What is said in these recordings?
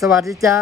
สวัสดีจ้า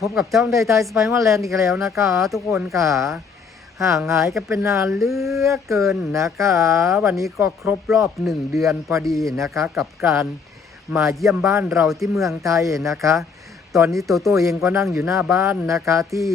พบกับช่องไดไทยสไปฮอลแลนด์อีกแล้วนะคะ ทุกคนค่ะ ห่างหายกันเป็นนานเลือกเกินนะคะ วันนี้ก็ครบรอบหนึ่งเดือนพอดีนะคะ กับการมาเยี่ยมบ้านเราที่เมืองไทยนะคะ ตอนนี้โตโต้เองก็นั่งอยู่หน้าบ้านนะคะที่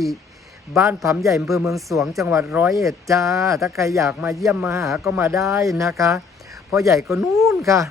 บ้านผำใหญ่อำเภอเมืองสวงจังหวัดร้อยเอ็ดจ้า ถ้าใครอยากมาเยี่ยมมาหาก็มาได้นะคะพ่อใหญ่ก็นู่นค่ะ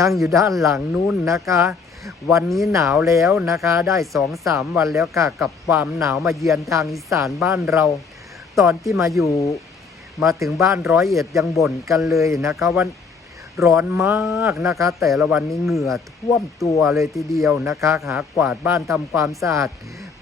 นั่งอยู่ด้านหลังนู่นนะคะ วันนี้หนาวแล้วนะคะ ได้สองสามวันแล้วค่ะ กับความหนาวมาเยือนทางอีสานบ้านเรา ตอนที่มาอยู่มาถึงบ้านร้อยเอ็ดยังบ่นกันเลยนะคะวันร้อนมากนะคะ แต่ละวันนี้เหงื่อท่วมตัวเลยทีเดียวนะคะ หากวาดบ้านทำความสะอาด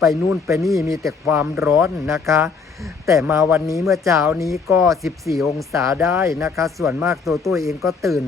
ไปนู่นไปนี่มีแต่ความร้อนนะคะ แต่มาวันนี้เมื่อเช้านี้ก็ 14 องศาได้นะคะ ส่วนมากตัวตัวเองก็ตื่น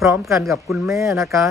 พร้อมกันกับคุณแม่นะคะ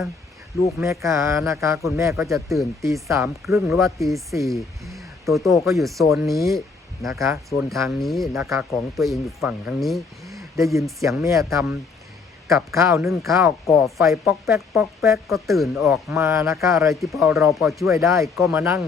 ลูกแม่กานะคะ คุณแม่ก็จะตื่นตีสามครึ่งหรือว่าตีสี่โตโต้ก็อยู่โซนนี้นะคะ โซนทางนี้นะคะของตัวเองอยู่ฝั่งทางนี้ ได้ยินเสียงแม่ทำกับข้าวนึ่งข้าวก่อไฟป๊อกแป๊กป๊อกแป๊กก็ตื่นออกมานะคะ อะไรที่พอเราพอช่วยได้ก็มานั่ง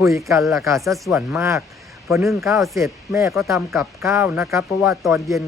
คุยกันละค่ะซะส่วนมาก พอนึ่งข้าวเสร็จแม่ก็ทำกับข้าวนะครับ เพราะว่าตอนเย็น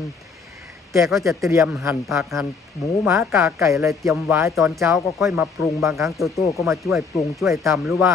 แกก็จะเตรียมหั่นผักหั่นหมูหมากาไก่อะไรเตรียมไว้ตอนเช้าก็ค่อยมาปรุงบางครั้งโตโต้ก็มาช่วยปรุงช่วยทำหรือว่า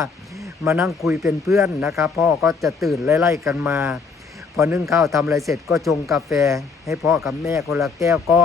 มานั่งคุยเป็นเพื่อนนะครับ พ่อก็จะตื่นไล่ๆกันมา พอนึ่งข้าวทำอะไรเสร็จก็ชงกาแฟ ให้พ่อกับแม่คนละแก้วก็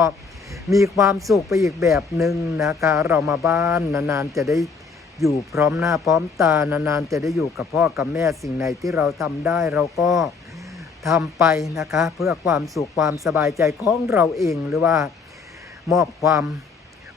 มีความสุขไปอีกแบบหนึ่งนะคะเรามาบ้านนานๆจะได้อยู่พร้อมหน้าพร้อมตานานๆจะได้อยู่กับพ่อกับแม่สิ่งไหนที่เราทำได้เราก็ ทำไปนะคะ เพื่อความสุขความสบายใจของเราเองหรือว่ามอบความ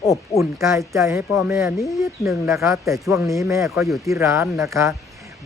อบอุ่นกายใจให้พ่อแม่นิดหนึ่งนะคะ แต่ช่วงนี้แม่ก็อยู่ที่ร้านนะคะ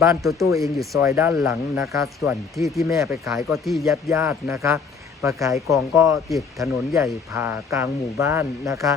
บ้านตัวตู้เองอยู่ซอยด้านหลังนะคะ ส่วนที่ที่แม่ไปขายก็ที่ญาติญาตินะคะไปขายของก็ติดถนนใหญ่ผ่ากลางหมู่บ้านนะคะ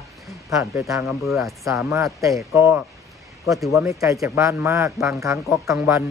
ผ่านไปทางอำเภออาจสามารถแต่ก็ ก็ถือว่าไม่ไกลจากบ้านมาก บางครั้งก็กลางวัน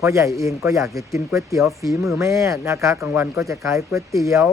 พ่อใหญ่เองก็อยากจะกินก๋วยเตี๋ยวฝีมือแม่นะคะกลางวันก็จะขายก๋วยเตี๋ยว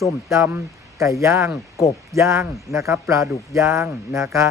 ส้มตำไก่ย่าง กบย่างนะครับปลาดุกย่างนะคะ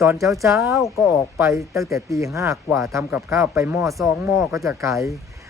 ตอนเช้าๆก็ออกไปตั้งแต่ตีห้ากว่าทำกับข้าวไปหม้อซองหม้อก็จะขาย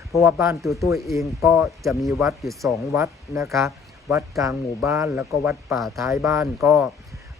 เพราะว่าบ้านตัวตัวเองก็จะมีวัดอยู่สองวัดนะคะวัดกลางหมู่บ้านแล้วก็วัดป่าท้ายบ้านก็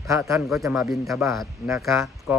พระท่านก็จะมาบิณฑบาตนะคะก็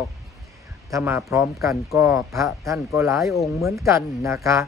ถ้ามาพร้อมกันก็พระท่านก็หลายองค์เหมือนกันนะคะ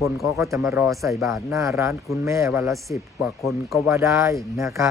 คนเขาก็จะมารอใส่บาตรหน้าร้านคุณแม่วันละสิบกว่าคนก็ว่าได้นะคะ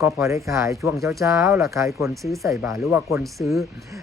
ก็พอได้ขายช่วงเช้าๆละขายคนซื้อใส่บาตรหรือว่าคนซื้อ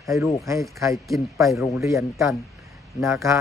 ให้ลูกให้ใครกินไปโรงเรียนกันนะคะ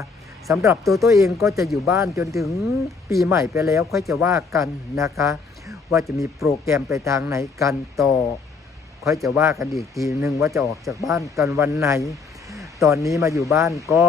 สำหรับตัวตัวเองก็จะอยู่บ้านจนถึงปีใหม่ไปแล้วค่อยจะว่ากันนะคะ ว่าจะมีโปรแกรมไปทางไหนกันต่อ ค่อยจะว่ากันอีกทีหนึ่งว่าจะออกจากบ้านกันวันไหน ตอนนี้มาอยู่บ้านก็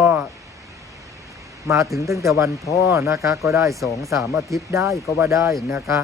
มาถึงตั้งแต่วันพ่อนะคะ ก็ได้สองสามอาทิตย์ได้ก็ว่าได้นะคะ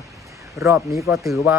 รอบนี้ก็ถือว่า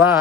ว่า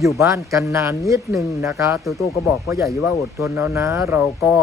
อยู่บ้านกันนานนิดนึงนะคะตัวตู้ก็บอกพ่อใหญ่ว่าอดทนแล้วนะ เราก็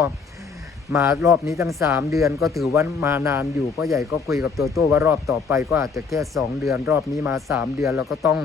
มารอบนี้ตั้งสามเดือนก็ถือว่ามานานอยู่พ่อใหญ่ก็คุยกับตัวตู้ว่ารอบต่อไปก็อาจจะแค่สองเดือน รอบนี้มาสามเดือนเราก็ต้อง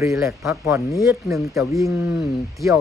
รีแลกซ์พักผ่อนนิดนึงจะวิ่งเที่ยว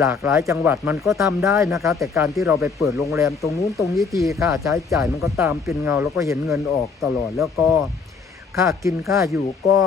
หลากหลายจังหวัดมันก็ทำได้นะคะ แต่การที่เราไปเปิดโรงแรมตรงนู้นตรงนี้ทีค่าใช้จ่ายมันก็ตามเป็นเงา แล้วก็เห็นเงินออกตลอดแล้วก็ค่ากินค่าอยู่ก็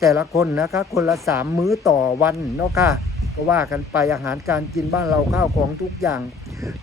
แต่ละคนนะคะคนละสามมื้อต่อวันเนาะค่ะก็ว่ากันไปอาหารการกินบ้านเราข้าวของทุกอย่าง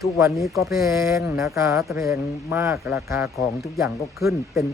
ทุกวันนี้ก็แพงนะคะแพงมากราคาของทุกอย่างก็ขึ้นเป็น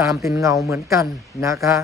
ตามเป็นเงาเหมือนกันนะคะ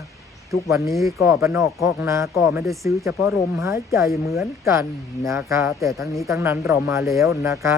ทุกวันนี้ก็บ้านนอกคอกนาก็ไม่ได้ซื้อเฉพาะลมหายใจเหมือนกันนะคะ แต่ทั้งนี้ทั้งนั้นเรามาแล้วนะคะ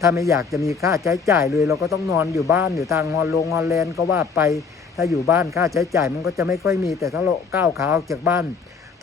ถ้าไม่อยากจะมีค่าใช้จ่ายเลย เราก็ต้องนอนอยู่บ้านอยู่ทางงอนโรงงอนแลนก็ว่าไป ถ้าอยู่บ้านค่าใช้จ่ายมันก็จะไม่ค่อยมีแต่ถ้าเราก้าวขาออกจากบ้าน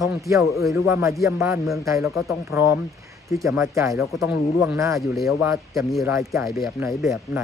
ท่องเที่ยวเอ่ยหรือว่ามาเยี่ยมบ้านเมืองไทยเราก็ต้องพร้อม ที่จะมาจ่ายเราก็ต้องรู้ล่วงหน้าอยู่แล้วว่าจะมีรายจ่ายแบบไหนแบบไหน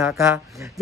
นะคะ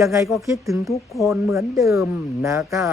ยังไงก็คิดถึงทุกคนเหมือนเดิมนะคะ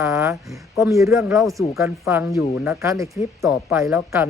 ก็มีเรื่องเล่าสู่กันฟังอยู่นะคะในคลิปต่อไปแล้วกัน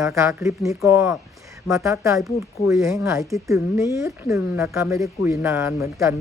นะคะ คลิปนี้ก็มาทักทายพูดคุยให้หายคิดถึงนิดนึงนะคะไม่ได้คุยนานเหมือนกัน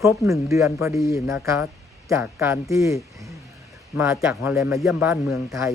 ครบหนึ่งเดือนพอดีนะคะ จากการที่ มาจากฮอลแลนด์มาเยี่ยมบ้านเมืองไทย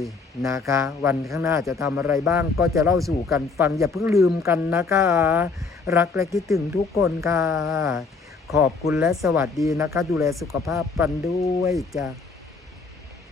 นะคะ วันข้างหน้าจะทำอะไรบ้างก็จะเล่าสู่กันฟังอย่าเพิ่งลืมกันนะคะ รักและคิดถึงทุกคนค่ะ ขอบคุณและสวัสดีนะคะ ดูแลสุขภาพกันด้วยจ้ะ